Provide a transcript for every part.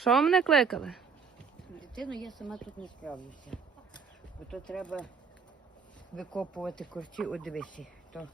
Що мене кликали? Дитину я сама тут не справлюся. Бо то треба викопувати корчі. О, дивися, то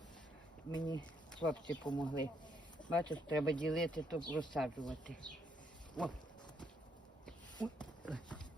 мені хлопці допомогли. Бачиш, треба ділити, то розсаджувати. О. Ой.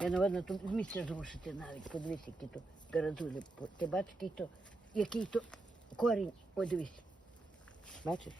Я не ладно тут з місця зрушити навіть. Подивись, які то карадулі. Ти бачиш, який то, який то корінь. О, дивись. Бачиш?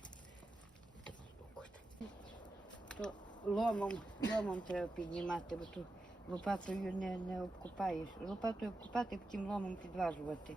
То ломом, ломом треба піднімати, бо тут лопатою не, не обкопаєш. Лопатою обкопати, потім ломом підважувати.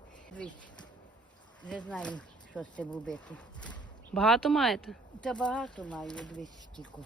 Не знаю, що з цим робити. Багато маєте? Та багато маю, дивись скільки.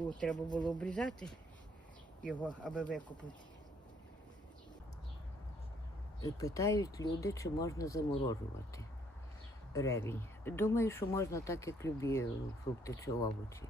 О, треба було обрізати його, аби викопати. Питають люди, чи можна заморожувати ревінь. Думаю, що можна так, як любі фрукти чи овочі.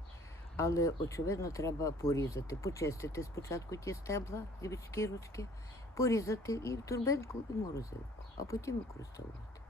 Але, очевидно, треба порізати, почистити спочатку ті стебла від шкірочки, порізати і в турбинку, і в морозилку, а потім використовувати.